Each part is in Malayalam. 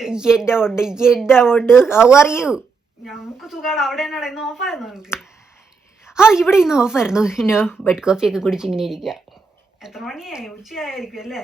ഉണ്ട് എന്റെ ഉണ്ട് എന്റെ ഉണ്ട് ഹൗ ആർ യു അവിടെ ആ ഇവിടെ ഇന്ന് ഓഫായിരുന്നു പിന്നെ ബെഡ് കോഫി ഒക്കെ കുടിച്ച് ഇങ്ങനെ ഇരിക്കുക എത്ര മണിയായി? ഉച്ചയായിരിക്കും അല്ലേ?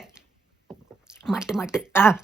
മട്ട് മട്ട്. ആ.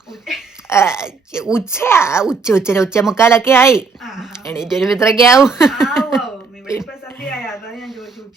ഉച്ച- ഉച്ച ഉച്ചര ഉച്ച മുക്കാലൊക്കെ ആയി. എണീറ്റ് ഒരു ഇത്രയൊക്കെ ആവും.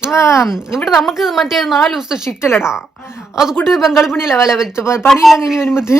ആ ഇവിടെ നമുക്ക് മറ്റേ നാല് ദിവസത്തെ ഷിഫ്റ്റ് അല്ലടാ. അത് കൂട്ടി ബംഗാളി പണിയല്ല വല പണിയില്ല കഴിഞ്ഞ് പറഞ്ഞെ?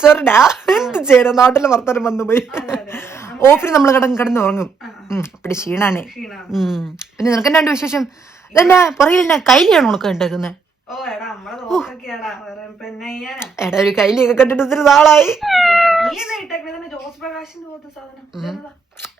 സോറിടാ എന്ത് ചെയ്യണം? നാട്ടിലെ വർത്തമാനം വന്നു പോയി. ഓഫിന് നമ്മൾ കിടന്ന് കിടന്ന് ഉറങ്ങും പിന്നെ ക്ഷീണാണ്. പിന്നെ നിനക്ക് എന്നാണ്ട് വിശേഷം? ഇതെന്നാ പുറകിൽ കൈലിയാണ് ഉണക്കം ഉണ്ടാക്കുന്നത് എടാ ഒരു കൈലിയൊക്കെ കണ്ടിട്ട് ഒത്തിരി നാളായി. എന്നാ ജോസ് പ്രകാശിന്റെ?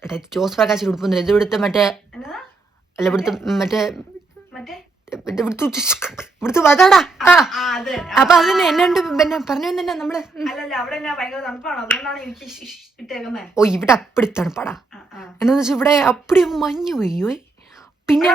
എടാ ജോസ് പ്രകാശ് ഉടുപ്പൊന്നുമില്ല ഇത് ഇവിടുത്തെ മറ്റേ അല്ല ഇവിടുത്തെ മറ്റേ ഇവിടുത്തെ ഇവിടുത്തെ വതാടാ. ആ. അപ്പൊ അതിന് എന്നുണ്ട് പിന്നെ പറഞ്ഞു തന്നെ നമ്മൾ. ഓ ഇവിടെ അപ്പടി തണുപ്പാടാ. എന്താന്ന് വെച്ചാൽ ഇവിടെ അപ്പടി മഞ്ഞ് പെയ്യോ പിന്നെ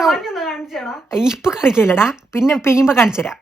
ഇപ്പൊ കാണിക്കില്ലടാ പിന്നെ പെയ്യുമ്പോ കാണിച്ചുതരാം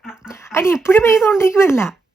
അതിന് എപ്പോഴും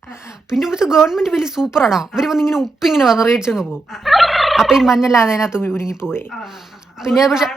ആ. പിന്നെ ഇവിടുത്തെ ഗവൺമെന്റ് വലിയ സൂപ്പറാടാ. അവർ വന്ന് ഇങ്ങനെ ഉപ്പിങ്ങനെ വതറിയടിച്ചങ്ങ് പോകും. അപ്പൊ ഈ മഞ്ഞല്ലാതെ അതിനകത്ത് ഉരുങ്ങി പോവേ ആ, ആ. പിന്നെ പക്ഷെ-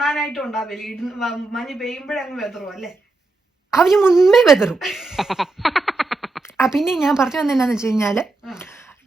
മഞ്ഞ് പെയ്യുമ്പോഴേ അങ്ങ് വെതറും അല്ലേ? അവർ മുൻപേ വെതറും. ആ പിന്നെ ഞാൻ പറഞ്ഞു വന്നെന്നാന്ന് വെച്ച് കഴിഞ്ഞാൽ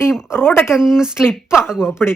ഈ റോഡൊക്കെ അങ്ങ് സ്ലിപ്പ് ആകും അപ്പടി.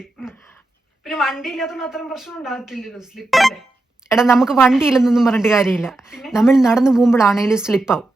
പിന്നെ വണ്ടി ഇല്ലാത്തതുകൊണ്ട് അത്ര പ്രശ്നം ഉണ്ടാകത്തില്ലല്ലോ സ്ലിപ്പ് എടാ നമുക്ക് വണ്ടി ഇല്ലെന്നൊന്നും പറഞ്ഞിട്ട് കാര്യമില്ല. നമ്മൾ നടന്നു പോകുമ്പോഴാണേലും സ്ലിപ്പ് ആവും.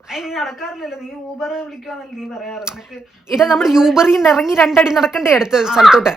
എടാ നമ്മൾ യൂബറിൽ നിന്ന് ഇറങ്ങി രണ്ടടി നടക്കണ്ടേ അടുത്ത സ്ഥലത്തോട്ട്?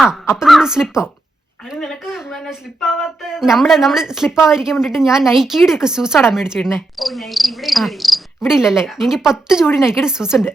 ആ അപ്പൊ നമ്മൾ സ്ലിപ്പ് ആവും. നമ്മൾ നമ്മൾ സ്ലിപ്പ് ആവാതിരിക്കാൻ വേണ്ടിട്ട് ഞാൻ നൈക്കിയുടെ ഒക്കെ സൂസാടാ മേടിച്ചിരുന്നേ. ഓ നൈക്ക് ഇവിടെ ഇല്ലല്ലേ? എനിക്ക് പത്ത് ജോഡി നൈക്കിയുടെ സൂസ് ഉണ്ട്.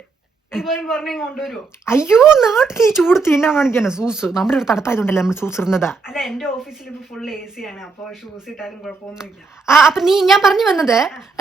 അയ്യോ നാട്ടിൽ ഈ ചൂട് തിന്നാൻ കാണിക്കാനോ സൂസ് നമ്മുടെ ഇവിടെ തണുപ്പായതുകൊണ്ടല്ലേ നമ്മൾ സൂസ് ഇടുന്നതാ? അല്ല എന്റെ ഓഫീസിൽ ഇപ്പൊ ഫുൾ എ സി ആണ്. അപ്പൊ ഷൂസ് ഇട്ടാലും കുഴപ്പമൊന്നുമില്ല. ആ അപ്പൊ നീ ഞാൻ പറഞ്ഞു വന്നത്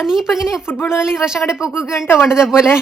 നീ ഇപ്പൊ എങ്ങനെയാ ഫുട്ബോൾ കളി റേഷൻ കടയിൽ പോക്കൊക്കെ കേട്ടോ വേണ്ടതേ പോലെ?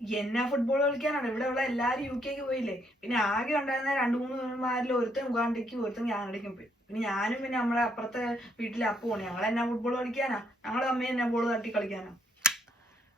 എന്നാ ഫുട്ബോൾ കളിക്കാനാണ്? ഇവിടെ ഉള്ള എല്ലാരും യു കെക്ക് പോയില്ലേ? പിന്നെ ആകെ ഉണ്ടായിരുന്ന രണ്ടു മൂന്ന് പേന്മാരിൽ ഒരുത്തൻ ഉഗാണ്ടയ്ക്കും ഒരുത്തൻ കാനഡയ്ക്കും പോയി. പിന്നെ ഞാനും പിന്നെ നമ്മളെ അപ്പുറത്തെ വീട്ടിലെ അപ്പുവാണ് ഞങ്ങൾ എന്നാ ഫുട്ബോൾ കളിക്കാനാ? ഞങ്ങളെ അമ്മ എന്നാ ബോൾ തട്ടി കളിക്കാനാ?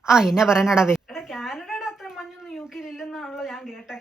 ആ എന്നാ പറയാനാടാ എടാ കാനഡയുടെ അത്ര മഞ്ഞൊന്നും യു കെയിൽ ഇല്ലെന്നാണല്ലോ ഞാൻ കേട്ടെ.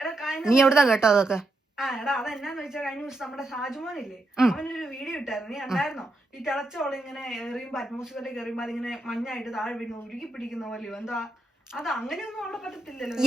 എടാ കഴിഞ്ഞ നീ എവിടുന്നാ കേട്ടോ അതൊക്കെ? ആ എടാ അതെന്നാന്ന് വെച്ചാൽ കഴിഞ്ഞ ദിവസം നമ്മുടെ സാജുമോൻ ഇല്ലേ. അവനൊരു വീഡിയോ ഇട്ടായിരുന്നു. നീ ഉണ്ടായിരുന്നോ ഈ തിളച്ചോളം ഇങ്ങനെ എറിയുമ്പോ അറ്റ്മോസ്ഫിയറിലേക്ക് എറിയുമ്പോ അതിങ്ങനെ മഞ്ഞായിട്ട് താഴെ വീഴുന്നു ഉരുകി പിടിക്കുന്ന പോലെയോ എന്താ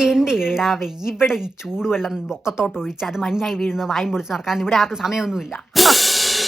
എന്റെ ഏടാവേ ഇവിടെ ഈ ചൂടുവെള്ളം മൊക്കത്തോട്ട് ഒഴിച്ച് അത് മഞ്ഞായി വീഴുന്ന വായും പൊളിച്ച് നടക്കാൻ ഇവിടെ ആർക്കും സമയമൊന്നുമില്ല.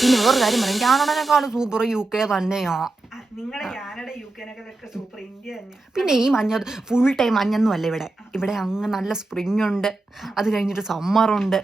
പിന്നെ വേറെ കാര്യം പറയും. കാനഡനെക്കാളും സൂപ്പർ യു കെ തന്നെയാ. പിന്നെ ഈ മഞ്ഞ ഫുൾ ടൈം മഞ്ഞൊന്നും അല്ല ഇവിടെ. ഇവിടെ അങ്ങ് നല്ല സ്പ്രിംഗ് ഉണ്ട്. അത് കഴിഞ്ഞിട്ട് സമ്മർ ഉണ്ട്.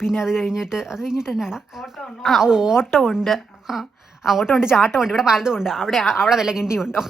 പിന്നെ അത് കഴിഞ്ഞിട്ട് അത് കഴിഞ്ഞിട്ട് എന്നാടാ? ആ ഓട്ടം ഉണ്ട്. ആ ഓട്ടം ഉണ്ട് ചാട്ടം ഉണ്ട് ഇവിടെ പലതും ഉണ്ട്. അവിടെ അവിടെ വല്ല കിണ്ടിയും ഉണ്ടോ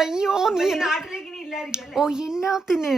അയ്യോ നീ ഓ എന്നാത്തിന്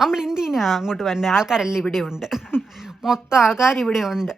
നമ്മൾ എന്തിനാ അങ്ങോട്ട് വന്നേ. ആൾക്കാരെല്ലാം ഇവിടെ ഉണ്ട് മൊത്തം ആൾക്കാർ ഇവിടെ ഉണ്ട്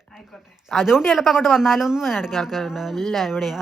അതുകൊണ്ട് ചിലപ്പോൾ അങ്ങോട്ട് വന്നാലോ ഒന്നും ഇടയ്ക്ക് ആൾക്കാരുണ്ട്. എല്ലാം എവിടെയാ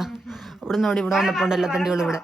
ഇവിടെ ഇവിടെ ഇവിടെ വന്നപ്പോൾ ഉണ്ട് എല്ലാ തണ്ടികളും ഇവിടെ.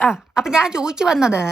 ആ അപ്പൊ ഞാൻ ചോദിച്ചു വന്നത്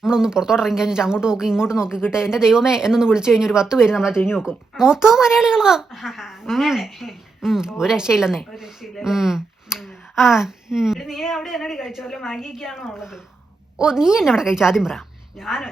നമ്മളൊന്ന് പുറത്തോട്ട് ഇറങ്ങി കഴിഞ്ഞാൽ അങ്ങോട്ട് നോക്കി ഇങ്ങോട്ട് നോക്കിക്കിട്ട് എന്റെ ദൈവമേ എന്നൊന്ന് വിളിച്ചു കഴിഞ്ഞാൽ ഒരു പത്ത് പേര് നമ്മളെ തിരിഞ്ഞു നോക്കും. മൊത്തം മലയാളികളാ. ഒരു രക്ഷയില്ലെന്നേ. ആ നീ അവിടെ എന്നടി കഴിച്ചോ? ഉള്ളത്? ഓ നീ എന്നെ അവിടെ കഴിച്ചു? ആദ്യം പറ. ഞാനോ?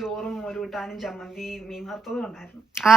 ചോറും ഒരു കൂട്ടാനും ചമ്മന്തി മീൻ വറുത്തതും ഉണ്ടായിരുന്നു. ആ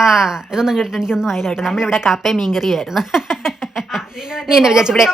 ഇതൊന്നും കേട്ടിട്ട് എനിക്കൊന്നും ആയില്ല നമ്മളിവിടെ കപ്പയും മീൻകറിയായിരുന്നു. നീ എന്നെ വിചാരിച്ചു ഇവിടെ.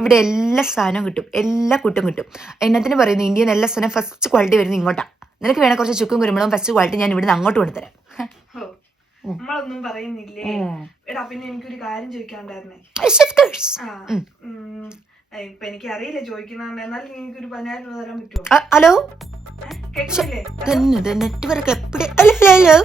ഇവിടെ എല്ലാ സാധനവും കിട്ടും. എല്ലാ കുട്ടും കിട്ടും. എന്നത്തിന് പറയുന്നു ഇന്ത്യൻ എല്ലാ സാധനം ഫസ്റ്റ് ക്വാളിറ്റി വരുന്നത് ഇങ്ങോട്ടാ. നിനക്ക് വേണേ കുറച്ച് ചുക്കും കുരുമുളകും ഫസ്റ്റ് ക്വാളിറ്റി ഞാൻ ഇവിടുന്ന് അങ്ങോട്ട് കൊണ്ടുതരാം. നമ്മളൊന്നും പറയുന്നില്ലേ? എടാ പിന്നെ എനിക്കൊരു കാര്യം ചോദിക്കാണ്ടായിരുന്നേ ഇപ്പൊ എനിക്ക് എന്നാലും നിങ്ങൾക്ക് ഒരു പതിനായിരം രൂപ തരാൻ പറ്റുമോ ഹലോ? നെറ്റ്വർക്ക് എപ്പടി ഹലോ ഹലോ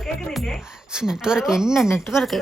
നെറ്റ്വർക്ക് എന്നെ network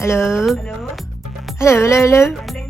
hello? Hello? Hello hello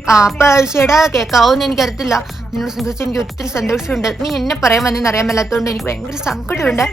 ആ അപ്പൊ ചേട്ടാ കേക്കാവോന്ന് എനിക്കറിയത്തില്ല. നിന്നോട് സംസാരിച്ച് എനിക്ക് ഒത്തിരി സന്തോഷമുണ്ട്. നീ എന്നെ പറയാൻ വന്നെന്ന് അറിയാൻ മേലാത്തോണ്ട് എനിക്ക് ഭയങ്കര സങ്കടമുണ്ട്.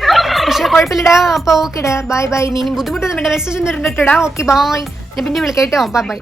പക്ഷെ കുഴപ്പമില്ലടാ. അപ്പൊ ഓക്കേടാ. Bye bye. നീ ബുദ്ധിമുട്ടൊന്നും വേണ്ട. മെസ്സേജ് ഒന്നും ഇരുന്നിട്ടാ ഓക്കെ ബൈ ഞാൻ പിന്നെ വിളിക്കട്ടോ ബൈ ബൈ